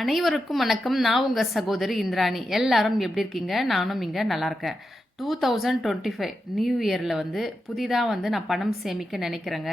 அனைவருக்கும் வணக்கம். நான் உங்கள் சகோதரி இந்திராணி. எல்லாரும் எப்படி இருக்கீங்க? நானும் இங்கே நல்லா இருக்கேன். Two thousand twenty five new இயரில் வந்து புதிதாக வந்து நான் பணம் சேமிக்க நினைக்கிறேங்க.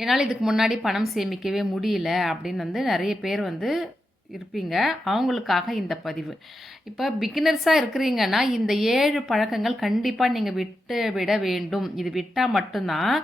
என்னால் இதுக்கு முன்னாடி பணம் சேமிக்கவே முடியல அப்படின்னு வந்து நிறைய பேர் வந்து இருப்பீங்க. அவங்களுக்காக இந்த பதிவு. இப்போ பிகினர்ஸாக இருக்கிறீங்கன்னா இந்த ஏழு பழக்கங்கள் கண்டிப்பாக நீங்கள் விட்டு விட வேண்டும். இது விட்டால் மட்டும்தான்.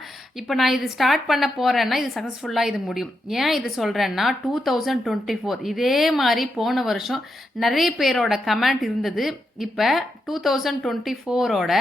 இப்போ நான் இது ஸ்டார்ட் பண்ண போகிறேன்னா இது சக்ஸஸ்ஃபுல்லாக இது முடியும். ஏன் இது சொல்கிறேன்னா டூ தௌசண்ட் டுவெண்ட்டி ஃபோர் இதே மாதிரி போன வருஷம் நிறைய பேரோட கமெண்ட் இருந்தது. இப்போ டூ தௌசண்ட் டுவெண்ட்டி ஃபோரோட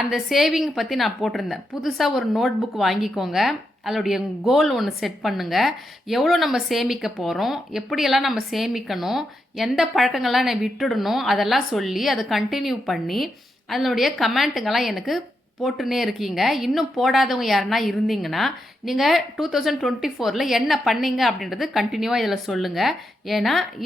அந்த சேவிங் பற்றி நான் போட்டிருந்தேன். புதுசாக ஒரு நோட் புக் வாங்கிக்கோங்க. அதோடைய கோல் ஒன்று செட் பண்ணுங்கள் எவ்வளோ நம்ம சேமிக்க போகிறோம் எப்படியெல்லாம் நம்ம சேமிக்கணும்? எந்த பழக்கங்கள்லாம் நான் விட்டுடணும்? அதெல்லாம் சொல்லி அதை கண்டினியூ பண்ணி அதனுடைய கமெண்ட்டுங்கெல்லாம் எனக்கு போட்டுனே இருக்கீங்க. இன்னும் போடாதவங்க யாருன்னா இருந்தீங்கன்னா நீங்கள் டூ தௌசண்ட் டுவெண்ட்டி ஃபோரில் என்ன பண்ணீங்க அப்படின்றது கண்டினியூவாக இதில் சொல்லுங்கள் ஏன்னா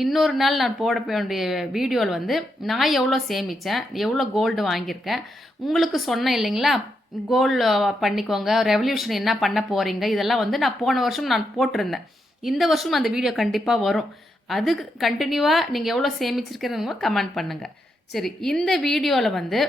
இன்னொரு நாள் நான் போட வேண்டிய வீடியோவில் வந்து நான் எவ்வளோ சேமித்தேன் எவ்வளோ கோல்டு வாங்கியிருக்கேன்? உங்களுக்கு சொன்னேன் இல்லைங்களா? கோல் பண்ணிக்கோங்க. ரெவல்யூஷன் என்ன பண்ண போகிறீங்க இதெல்லாம் வந்து நான் போன வருஷம் நான் போட்டிருந்தேன். இந்த வருஷம் அந்த வீடியோ கண்டிப்பாக வரும். அதுக்கு கண்டினியூவாக நீங்கள் எவ்வளோ சேமிச்சிருக்கிறவங்க கமெண்ட் பண்ணுங்கள் சரி இந்த வீடியோவில் வந்து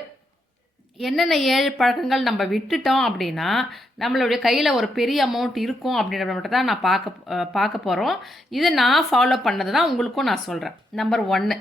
என்னென்ன ஏழு பழக்கங்கள் நம்ம விட்டுட்டோம் அப்படின்னா நம்மளுடைய கையில் ஒரு பெரிய அமௌண்ட் இருக்கும் அப்படின்ற மட்டும் தான் நான் பார்க்க பார்க்க போகிறோம் இதை நான் ஃபாலோ பண்ணது தான் உங்களுக்கும் நான் சொல்கிறேன் நம்பர் ஒன்று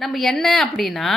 நம்ம என்ன அப்படின்னா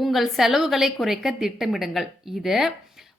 உங்கள் செலவுகளை குறைக்க திட்டமிடுங்கள். இது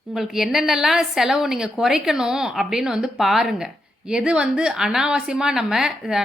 உங்களுக்கு என்னென்னலாம் செலவு நீங்கள் குறைக்கணும் அப்படின்னு வந்து பாருங்கள் எது வந்து அனாவசியமாக நம்ம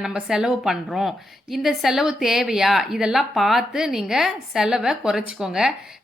நம்ம செலவு பண்ணுறோம் இந்த செலவு தேவையா? இதெல்லாம் பார்த்து நீங்கள் செலவை குறைச்சிக்கோங்க.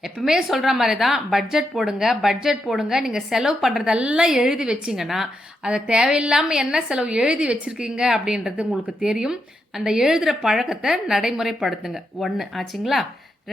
எப்பவுமே சொல்கிற மாதிரி தான் பட்ஜெட் போடுங்க பட்ஜெட் போடுங்க. நீங்கள் செலவு பண்ணுறதெல்லாம் எழுதி வச்சிங்கன்னா அதை தேவையில்லாமல் என்ன செலவு எழுதி வச்சுருக்கீங்க அப்படின்றது உங்களுக்கு தெரியும். அந்த எழுதுகிற பழக்கத்தை நடைமுறைப்படுத்துங்க. ஒன்று ஆச்சுங்களா?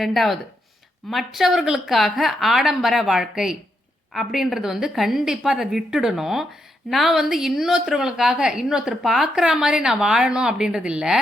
ரெண்டாவது மற்றவர்களுக்காக ஆடம்பர வாழ்க்கை. அப்படின்றது வந்து கண்டிப்பாக அதை விட்டுடணும். நான் வந்து இன்னொருத்தவங்களுக்காக இன்னொருத்தர் பார்க்குற மாதிரி நான் வாழணும் அப்படின்றது இல்லை.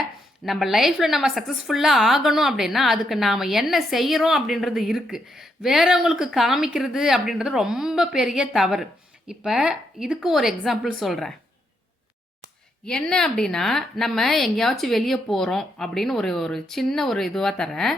நம்ம லைஃப்பில் நம்ம சக்ஸஸ்ஃபுல்லாக ஆகணும் அப்படின்னா அதுக்கு நாம் என்ன செய்கிறோம் அப்படின்றது இருக்குது வேறவங்களுக்கு காமிக்கிறது அப்படின்றது ரொம்ப பெரிய தவறு. இப்போ இதுக்கு ஒரு எக்ஸாம்பிள் சொல்கிறேன் என்ன அப்படின்னா நம்ம எங்கேயாச்சும் வெளியே போகிறோம் அப்படின்னு ஒரு ஒரு சின்ன ஒரு இதுவாக தரேன்.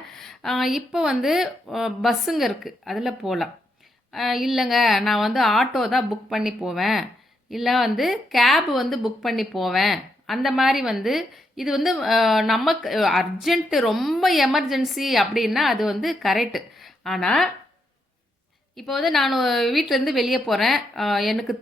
இப்போ வந்து பஸ்ஸுங்க இருக்குது அதில் போகலாம் இல்லைங்க. நான் வந்து ஆட்டோ தான் புக் பண்ணி போவேன். இல்லை வந்து கேப் வந்து புக் பண்ணி போவேன். அந்த மாதிரி வந்து இது வந்து நமக்கு அர்ஜென்ட்டு ரொம்ப எமர்ஜென்சி அப்படின்னா அது வந்து கரெக்டு ஆனால் இப்போ வந்து நான் வீட்டிலேருந்து வெளியே போகிறேன் எனக்கு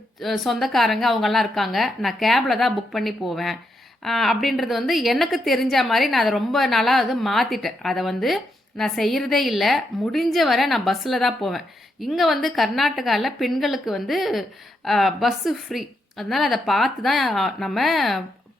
சொந்தக்காரங்க அவங்கெல்லாம் இருக்காங்க. நான் கேபில் தான் புக் பண்ணி போவேன். அப்படின்றது வந்து எனக்கு தெரிஞ்ச மாதிரி நான் அதை ரொம்ப நாளாக அது மாற்றிட்டேன் அதை வந்து நான் செய்கிறதே இல்லை. முடிஞ்ச வரை நான் பஸ்ஸில் தான் போவேன். இங்கே வந்து கர்நாடகாவில் பெண்களுக்கு வந்து பஸ்ஸு ஃப்ரீ அதனால் அதை பார்த்து தான் நம்ம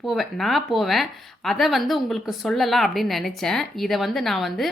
போவேன். நான் போவேன். அதை வந்து உங்களுக்கு சொல்லலாம் அப்படின்னு நினச்சேன். இதை வந்து நான் வந்து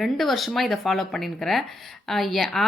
ரெண்டு வருஷமாக இதை ஃபாலோ பண்ணியிருக்கிறேன்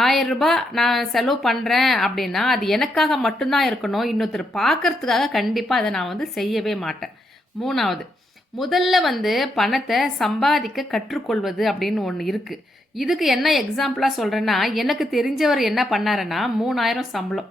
ஆயிரரூபா நான் செலவு பண்ணுறேன் அப்படின்னா அது எனக்காக மட்டும்தான் இருக்கணும். இன்னொருத்தர் பார்க்குறதுக்காக கண்டிப்பாக அதை நான் வந்து செய்யவே மாட்டேன். மூணாவது முதல்ல வந்து பணத்தை சம்பாதிக்க கற்றுக்கொள்வது அப்படின்னு ஒன்று இருக்குது இதுக்கு என்ன எக்ஸாம்பிளாக சொல்கிறேன்னா எனக்கு தெரிஞ்சவர் என்ன பண்ணாருன்னா மூணாயிரம் சம்பளம்.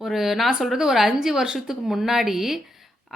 ஒரு நான் சொல்கிறது ஒரு அஞ்சு வருஷத்துக்கு முன்னாடி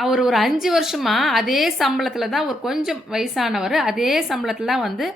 அவர் ஒரு அஞ்சு வருஷமாக அதே சம்பளத்தில் தான் ஒரு கொஞ்சம் வயசானவர் அதே சம்பளத்தில் தான் வந்து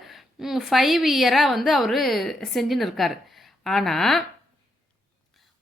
ஃபைவ் இயராக வந்து அவர் செஞ்சுன்னு இருக்கார். ஆனால்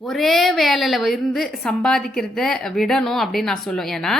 ஒரே வேலையில் இருந்து சம்பாதிக்கிறத விடணும் அப்படின்னு நான் சொல்லுவேன். ஏன்னா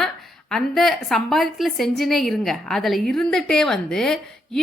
அந்த சம்பாதியத்தில் செஞ்சுனே இருங்க. அதில் இருந்துகிட்டே வந்து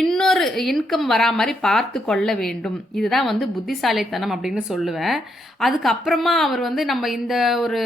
இன்னொரு இன்கம் வரா மாதிரி பார்த்து கொள்ள வேண்டும். இதுதான் வந்து புத்திசாலித்தனம் அப்படின்னு சொல்லுவேன். அதுக்கப்புறமா அவர் வந்து நம்ம இந்த ஒரு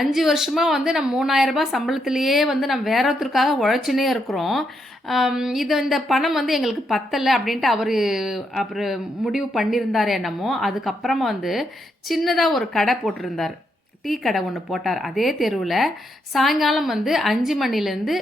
அஞ்சு வருஷமாக வந்து நம்ம மூணாயிரரூபா சம்பளத்திலேயே வந்து நம்ம வேற ஒருத்தருக்காக உழைச்சினே இருக்கிறோம். இது இந்த பணம் வந்து எங்களுக்கு பத்தலை அப்படின்ட்டு அவர் அவர் முடிவு பண்ணியிருந்தார் என்னமோ அதுக்கப்புறமா வந்து சின்னதாக ஒரு கடை போட்டிருந்தார். டீ கடை ஒன்று போட்டார். அதே தெருவில் சாயங்காலம் வந்து அஞ்சு மணிலேருந்து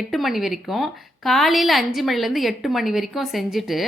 எட்டு மணி வரைக்கும் காலையில் அஞ்சு மணிலேருந்து எட்டு மணி வரைக்கும் செஞ்சுட்டு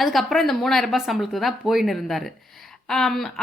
அதுக்கப்புறம் இந்த மூணாயிரரூபா சம்பளத்துக்கு தான் போயின்னு இருந்தார்.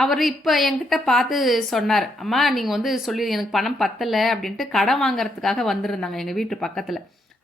அவர் இப்போ என்கிட்ட பார்த்து சொன்னார் அம்மா நீங்கள் வந்து சொல்லி எனக்கு பணம் பத்தலை அப்படின்ட்டு கடன் வாங்குறதுக்காக வந்திருந்தாங்க எங்கள் வீட்டு பக்கத்தில்.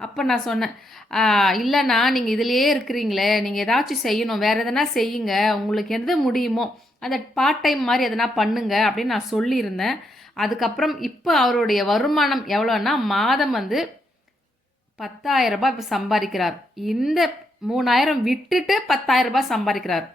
அப்போ நான் சொன்னேன் இல்லைண்ணா நீங்கள் இதிலையே இருக்கிறீங்களே நீங்கள் ஏதாச்சும் செய்யணும் வேறு எதனா செய்யுங்க உங்களுக்கு எது முடியுமோ அந்த பார்ட் டைம் மாதிரி எதனா பண்ணுங்க அப்படின்னு நான் சொல்லியிருந்தேன். அதுக்கப்புறம் இப்போ அவருடைய வருமானம் எவ்வளோன்னா மாதம் வந்து பத்தாயிரம் ரூபாய் இப்போ சம்பாதிக்கிறார். இந்த மூணாயிரம் விட்டுட்டு பத்தாயிரம் ரூபாய் சம்பாதிக்கிறார்.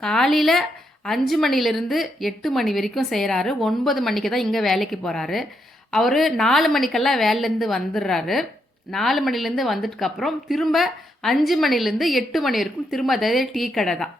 காலையில் அஞ்சு மணிலேருந்து எட்டு மணி வரைக்கும் செய்கிறாரு ஒன்பது மணிக்கு தான் இங்கே வேலைக்கு போகிறாரு அவர் நாலு மணிக்கெல்லாம் வேலையிலேருந்து வந்துடுறாரு. நாலு மணிலேருந்து வந்துட்டுக்கப்புறம் திரும்ப அஞ்சு மணிலேருந்து எட்டு மணி வரைக்கும் திரும்ப அதே டீ கடை தான்.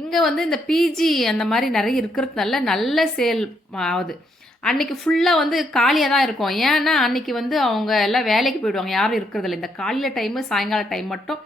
இங்கே வந்து இந்த பிஜி அந்த மாதிரி நிறைய இருக்கிறதுனால நல்ல சேல் ஆகுது. அன்றைக்கி ஃபுல்லாக வந்து காலியாக தான் இருக்கும். ஏன்னா அன்றைக்கி வந்து அவங்க எல்லாம் வேலைக்கு போயிடுவாங்க. யாரும் இருக்கிறதில்ல இந்த காலையில் டைமு சாயங்கால டைம் மட்டும்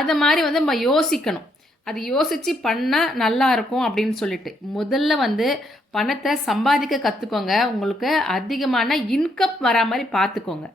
அதை மாதிரி வந்து நம்ம யோசிக்கணும். அது யோசித்து பண்ணால் நல்லா இருக்கும் அப்படின்னு சொல்லிட்டு. முதல்ல வந்து பணத்தை சம்பாதிக்க கற்றுக்கோங்க உங்களுக்கு அதிகமான இன்கம் வரா மாதிரி பார்த்துக்கோங்க.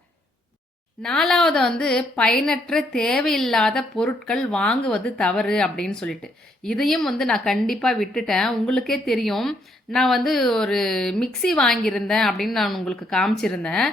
நாலாவது வந்து பயனற்ற தேவையில்லாத பொருட்கள் வாங்குவது தவறு அப்படின்னு சொல்லிட்டு. இதையும் வந்து நான் கண்டிப்பாக விட்டுட்டேன். உங்களுக்கே தெரியும். நான் வந்து ஒரு மிக்சி வாங்கியிருந்தேன் அப்படின்னு நான் உங்களுக்கு காமிச்சிருந்தேன்.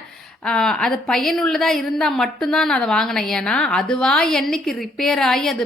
அது பயனுள்ளதாக இருந்தால் மட்டும்தான் நான் அதை வாங்கினேன். ஏன்னா அதுவாக என்னைக்கு ரிப்பேர் ஆகி அது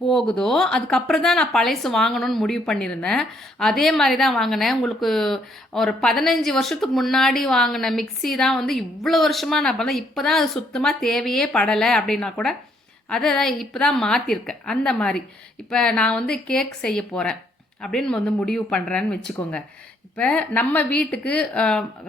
போகுதோ அதுக்கப்புறம் தான் நான் பழசு வாங்கணும்னு முடிவு பண்ணியிருந்தேன். அதே மாதிரி தான் வாங்கினேன். உங்களுக்கு ஒரு பதினஞ்சு வருஷத்துக்கு முன்னாடி வாங்கின மிக்சி தான் வந்து இவ்வளோ வருஷமாக நான் பண்ணேன் இப்போ தான் அது சுத்தமாக தேவையே படலை அப்படின்னா கூட அதை தான் இப்போ தான் மாற்றிருக்கேன். அந்த மாதிரி. இப்போ நான் வந்து கேக் செய்ய போகிறேன் அப்படின்னு வந்து முடிவு பண்ணுறேன்னு வச்சுக்கோங்க. இப்போ நம்ம வீட்டுக்கு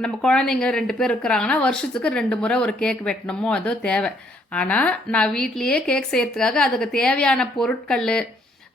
நம்ம குழந்தைங்க ரெண்டு பேர் இருக்கிறாங்கன்னா வருஷத்துக்கு ரெண்டு முறை ஒரு கேக் வெட்டணுமோ அதோ தேவை. ஆனால் நான் வீட்லேயே கேக் செய்கிறதுக்காக அதுக்கு தேவையான பொருட்கள்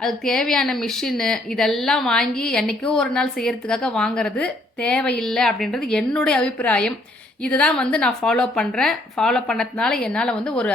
அதுக்கு தேவையான மிஷினு இதெல்லாம் வாங்கி என்றைக்கோ ஒரு நாள் செய்கிறதுக்காக வாங்குறது தேவையில்லை அப்படின்றது என்னுடைய அபிப்பிராயம். இதுதான் வந்து நான் ஃபாலோ பண்ணுறேன் ஃபாலோ பண்ணதுனால என்னால் வந்து ஒரு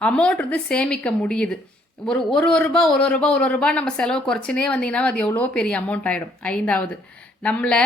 அமௌண்ட் வந்து சேமிக்க முடியுது. ஒரு ஒரு ஒரு ரூபா ஒரு ஒரு ரூபா ஒரு ஒரு ரூபா நம்ம செலவு குறைச்சினே வந்தீங்கன்னா அது எவ்வளோ பெரிய அமௌண்ட் ஆகிடும் ஐந்தாவது நம்மளை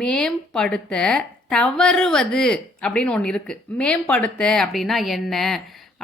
மேம்படுத்த தவறுவது அப்படின்னு ஒன்று இருக்குது மேம்படுத்த அப்படின்னா என்ன?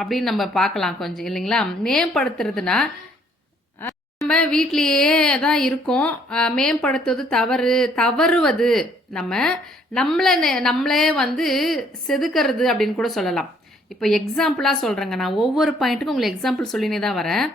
அப்படின்னு நம்ம பார்க்கலாம் கொஞ்சம் இல்லைங்களா? மேம்படுத்துறதுனா நம்ம வீட்லேயே தான் இருக்கோம். மேம்படுத்துவது தவறு தவறுவது நம்ம நம்மளை நம்மளே வந்து செதுக்கிறது அப்படின்னு கூட சொல்லலாம். இப்போ எக்ஸாம்பிளாக சொல்கிறேங்க நான் ஒவ்வொரு பாயிண்ட்டுக்கும் உங்களுக்கு எக்ஸாம்பிள் சொல்லினே தான் வரேன்.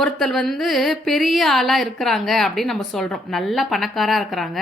ஒருத்தர் வந்து பெரிய ஆளாக இருக்கிறாங்க அப்படின்னு நம்ம சொல்கிறோம் நல்லா பணக்காராக இருக்கிறாங்க.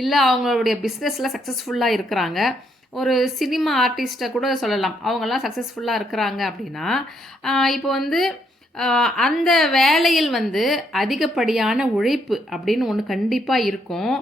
இல்லை அவங்களுடைய பிஸ்னஸில் சக்ஸஸ்ஃபுல்லாக இருக்கிறாங்க. ஒரு சினிமா ஆர்டிஸ்ட்டை கூட சொல்லலாம். அவங்கெல்லாம் சக்ஸஸ்ஃபுல்லாக இருக்கிறாங்க அப்படின்னா இப்போ வந்து அந்த வேலையில் வந்து அதிகப்படியான உழைப்பு அப்படின்னு ஒன்று கண்டிப்பாக இருக்கும்.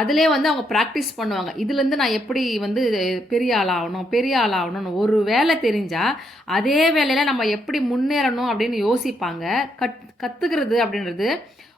அதிலே வந்து அவங்க ப்ராக்டிஸ் பண்ணுவாங்க. இதுலேருந்து நான் எப்படி வந்து பெரிய ஆளாகணும் பெரிய ஆளாகணும்னு ஒரு வேலை தெரிஞ்சால் அதே வேலையில் நம்ம எப்படி முன்னேறணும் அப்படின்னு யோசிப்பாங்க. கத் கற்றுக்கிறது அப்படின்றது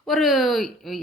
ஒரு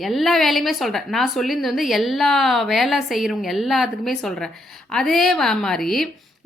எல்லா வேலையுமே சொல்கிறேன் நான் சொல்லியிருந்து வந்து எல்லா வேலை செய்கிறவங்க எல்லாத்துக்குமே சொல்கிறேன் அதே மாதிரி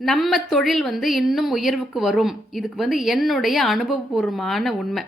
நம்ம தொழில் வந்து இன்னும் உயர்வுக்கு வரும். இதுக்கு வந்து என்னுடைய அனுபவபூர்வமான உண்மை.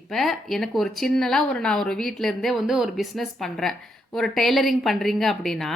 இப்போ எனக்கு ஒரு சின்னலாக ஒரு நான் ஒரு வீட்டில் இருந்தே வந்து ஒரு பிஸ்னஸ் பண்ணுறேன் ஒரு டெய்லரிங் பண்ணுறீங்க அப்படின்னா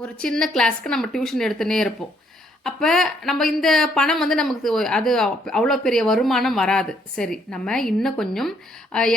ஒரு சின்ன கிளாஸ்க்கு நம்ம டியூஷன் எடுத்துனே இருப்போம். அப்போ நம்ம இந்த பணம் வந்து நமக்கு அது அவ்வளோ பெரிய வருமானம் வராது. சரி நம்ம இன்னும் கொஞ்சம்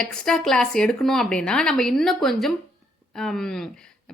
எக்ஸ்ட்ரா கிளாஸ் எடுக்கணும் அப்படின்னா நம்ம இன்னும் கொஞ்சம்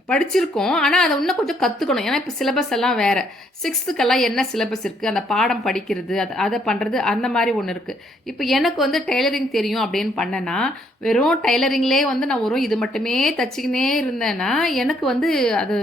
படிச்சிருக்கோம். ஆனால் அதை இன்னும் கொஞ்சம் கற்றுக்கணும் ஏன்னா இப்போ சிலபஸ் எல்லாம் வேறு. சிக்ஸ்த்துக்கெல்லாம் என்ன சிலபஸ் இருக்குது அந்த பாடம் படிக்கிறது அது அதை பண்ணுறது அந்த மாதிரி ஒன்று இருக்குது இப்போ எனக்கு வந்து டெய்லரிங் தெரியும் அப்படின்னு பண்ணேன்னா வெறும் டெய்லரிங்லேயே வந்து நான் வரும் இது மட்டுமே தச்சிக்கினே இருந்தேன்னா எனக்கு வந்து அது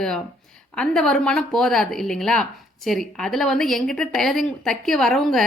அந்த வருமானம் போதாது இல்லைங்களா? சரி அதில் வந்து எங்கிட்ட டெய்லரிங் தைக்க வரவங்க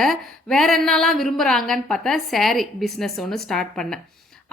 வேற என்னலாம் விரும்புகிறாங்கன்னு பார்த்தா சேரீ பிஸ்னஸ் ஒன்று ஸ்டார்ட் பண்ணேன்.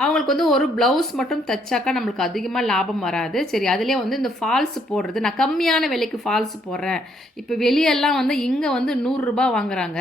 அவங்களுக்கு வந்து ஒரு ப்ளவுஸ் மட்டும் தைச்சாக்கா நம்மளுக்கு அதிகமாக லாபம் வராது. சரி அதிலே வந்து இந்த ஃபால்ஸ் போடுறது. நான் கம்மியான விலைக்கு ஃபால்ஸ் போடுறேன். இப்போ வெளியெல்லாம் வந்து இங்கே வந்து நூறுரூபா வாங்குறாங்க.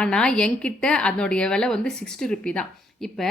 ஆனால் என்கிட்ட அதனுடைய விலை வந்து சிக்ஸ்டி ருபி தான். இப்போ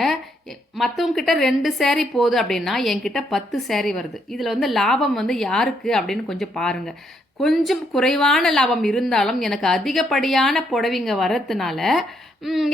மற்றவங்கிட்ட ரெண்டு சேரீ போகுது அப்படின்னா என்கிட்ட பத்து சேரீ வருது. இதில் வந்து லாபம் வந்து யாருக்கு அப்படின்னு கொஞ்சம் பாருங்கள் கொஞ்சம் குறைவான லாபம் இருந்தாலும் எனக்கு அதிகப்படியான புடவைங்க வரதுனால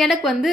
எனக்கு வந்து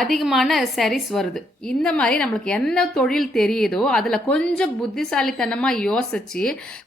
அதிகமான சரிஸ் வருது. இந்த மாதிரி நம்மளுக்கு என்ன தொழில் தெரியுதோ அதில் கொஞ்சம் புத்திசாலித்தனமாக யோசித்து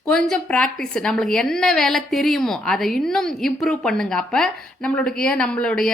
கொஞ்சம் ப்ராக்டிஸ் நம்மளுக்கு என்ன வேலை தெரியுமோ அதை இன்னும் இம்ப்ரூவ் பண்ணுங்க. அப்போ நம்மளுடைய நம்மளுடைய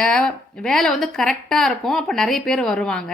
வேலை வந்து கரெக்டாக இருக்கும். அப்போ நிறைய பேர் வருவாங்க.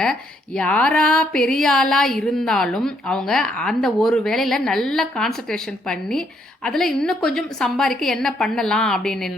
யாரா பெரிய ஆளாக இருந்தாலும் அவங்க அந்த ஒரு வேலையில் நல்லா கான்சன்ட்ரேஷன் பண்ணி அதில் இன்னும் கொஞ்சம் சம்பாதிக்க என்ன பண்ணலாம் அப்படின்னு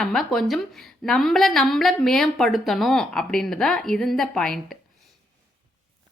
நம்ம கொஞ்சம் நம்மளை நம்மளை மேம்படுத்தணும் அப்படின்னு தான் இந்த பாயிண்ட்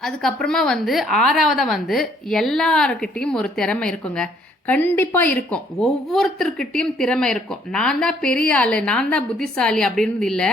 அதுக்கப்புறமா வந்து ஆறாவதாக வந்து எல்லாருக்கிட்டேயும் ஒரு திறமை இருக்குங்க. கண்டிப்பாக இருக்கும். ஒவ்வொருத்தர்கிட்டையும் திறமை இருக்கும். நான் தான் பெரிய ஆள் நான் தான் புத்திசாலி அப்படின்றது இல்லை.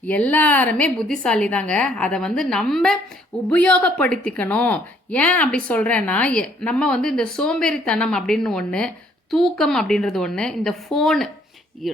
எல்லாருமே புத்திசாலி தாங்க அதை வந்து நம்ம உபயோகப்படுத்திக்கணும். ஏன் அப்படி சொல்கிறேன்னா எ- நம்ம வந்து இந்த சோம்பேறித்தனம் அப்படின்னு ஒன்று தூக்கம் அப்படின்றது ஒன்று இந்த ஃபோனு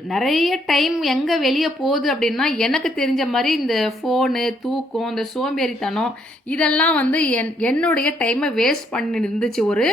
நிறைய டைம் எங்கே வெளியே போகுது அப்படின்னா எனக்கு தெரிஞ்ச மாதிரி இந்த ஃபோனு தூக்கம் இந்த சோம்பேறித்தனம் இதெல்லாம் வந்து என் என்னுடைய டைமை வேஸ்ட் பண்ணி இருந்துச்சு ஒரு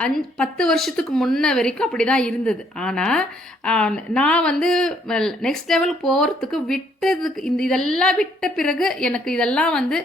அஞ் பத்து வருஷத்துக்கு முன்ன வரைக்கும் அப்படி தான் இருந்தது ஆனால் நான் வந்து நெக்ஸ்ட் லெவல் போகிறதுக்கு விட்டதுக்கு இந்த இதெல்லாம் விட்ட பிறகு எனக்கு இதெல்லாம் வந்து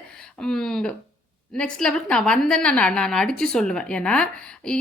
நெக்ஸ்ட் லெவலுக்கு நான் வந்தேன்னு நான் நான் அடித்து சொல்லுவேன். ஏன்னா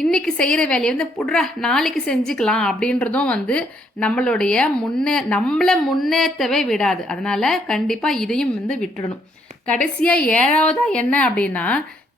இன்றைக்கி செய்கிற வேலையை வந்து புட்றா நாளைக்கு செஞ்சுக்கலாம். அப்படின்றதும் வந்து நம்மளுடைய முன்னே நம்மளை முன்னேற்றவே விடாது. அதனால் கண்டிப்பாக இதையும் வந்து விட்டுடணும் கடைசியாக ஏழாவதாக என்ன அப்படின்னா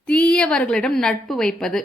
தீயவர்களிடம் நட்பு வைப்பது.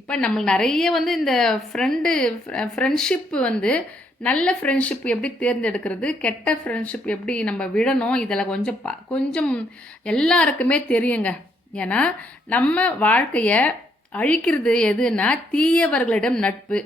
இப்போ நம்ம நிறைய வந்து இந்த ஃப்ரெண்டு ஃப்ரெண்ட்ஷிப் வந்து நல்ல ஃப்ரெண்ட்ஷிப் எப்படி தேர்ந்தெடுக்கிறது கெட்ட ஃப்ரெண்ட்ஷிப் எப்படி நம்ம விடணும் இதில் கொஞ்சம் ப கொஞ்சம் எல்லாருக்குமே தெரியுங்க. ஏன்னா நம்ம வாழ்க்கையை அழிக்கிறது எதுன்னா தீயவர்களிடம் நட்பு.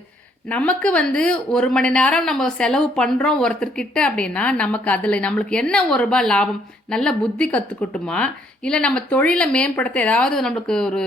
நமக்கு வந்து ஒரு மணி நேரம் நம்ம செலவு பண்ணுறோம் ஒருத்தர்கிட்ட அப்படின்னா நமக்கு அதில் நம்மளுக்கு என்ன ஒரு ரூபாய் லாபம்? நல்ல புத்தி கற்றுக்கட்டுமா இல்லை நம்ம தொழிலை மேம்படுத்த ஏதாவது நம்மளுக்கு ஒரு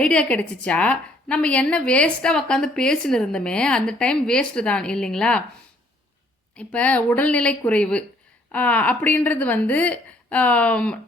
ஐடியா கிடைச்சிச்சா? நம்ம என்ன வேஸ்ட்டாக உக்காந்து பேசின்னு இருந்தோமே அந்த டைம் வேஸ்ட்டு தான் இல்லைங்களா? இப்போ உடல்நிலை குறைவு. அப்படின்றது வந்து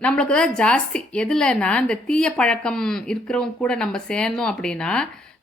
நம்மளுக்கு தான் ஜாஸ்தி எதுலன்னா இந்த தீய பழக்கம் இருக்கிறவங்க கூட நம்ம சேர்ந்தோம் அப்படின்னா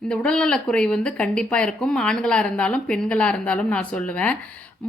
இந்த உடல்நலக்குறை குறைவு வந்து கண்டிப்பாக இருக்கும். ஆண்களாக இருந்தாலும் பெண்களாக இருந்தாலும் நான் சொல்லுவேன்.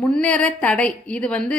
முன்னேற தடை. இது வந்து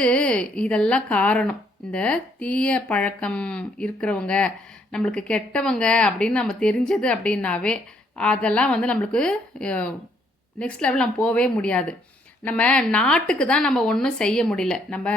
இதெல்லாம் காரணம். இந்த தீய பழக்கம் இருக்கிறவங்க நம்மளுக்கு கெட்டவங்க அப்படின்னு நம்ம தெரிஞ்சது அப்படின்னாவே அதெல்லாம் வந்து நம்மளுக்கு நெக்ஸ்ட் லெவல் நம்ம போகவே முடியாது. நம்ம நாட்டுக்கு தான் நம்ம ஒன்றும் செய்ய முடியல. நம்ம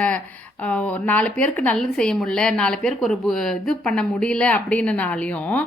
ஒரு நாலு பேருக்கு நல்லது செய்ய முடியல நாலு பேருக்கு ஒரு இது பண்ண முடியல அப்படின்னனாலையும்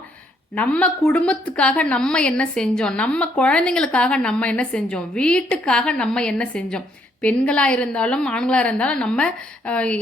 நம்ம குடும்பத்துக்காக நம்ம என்ன செஞ்சோம் நம்ம குழந்தைங்களுக்காக நம்ம என்ன செஞ்சோம் வீட்டுக்காக நம்ம என்ன செஞ்சோம் பெண்களாக இருந்தாலும் ஆண்களாக இருந்தாலும் நம்ம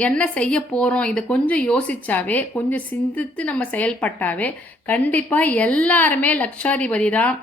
என்ன செய்ய போகிறோம் இதை கொஞ்சம் யோசித்தாவே கொஞ்சம் சிந்தித்து நம்ம செயல்பட்டாவே கண்டிப்பாக எல்லாருமே லட்சாதிபதி தான்.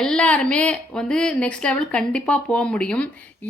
எல்லாருமே வந்து நெக்ஸ்ட் லெவல் கண்டிப்பாக போக முடியும்.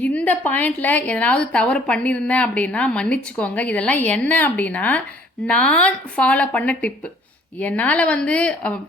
இந்த பாயிண்டில் எதனாவது தவறு பண்ணியிருந்தேன் அப்படின்னா மன்னிச்சுக்கோங்க. இதெல்லாம் என்ன அப்படின்னா நான் ஃபாலோ பண்ண டிப்பு என்னால் வந்து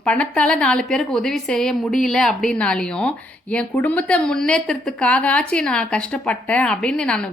பணத்தால் நாலு பேருக்கு உதவி செய்ய முடியல அப்படின்னாலையும் என் குடும்பத்தை முன்னேற்றத்துக்காக ஆச்சு நான் கஷ்டப்பட்டேன் அப்படின்னு நான்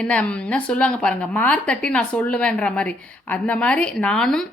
என்ன என்ன சொல்லுவாங்க பாருங்கள் மார் தட்டி நான் சொல்லுவேன்ற மாதிரி. அந்த மாதிரி நானும்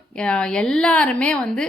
எல்லாருமே வந்து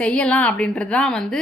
செய்யலாம் அப்படின்றது தான் வந்து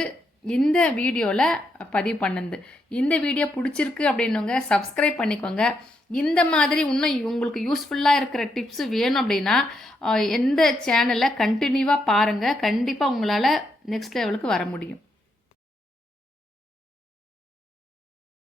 இந்த வீடியோவில் பதிவு பண்ணுது. இந்த வீடியோ பிடிச்சிருக்கு அப்படின்னுங்க சப்ஸ்கிரைப் பண்ணிக்கோங்க. இந்த மாதிரி இன்னும் உங்களுக்கு யூஸ்ஃபுல்லாக இருக்கிற டிப்ஸ் வேணும் அப்படின்னா எந்த சேனலை கண்டினியூவாக பாருங்கள் கண்டிப்பாக உங்களால் நெக்ஸ்ட் லெவலுக்கு வர முடியும்.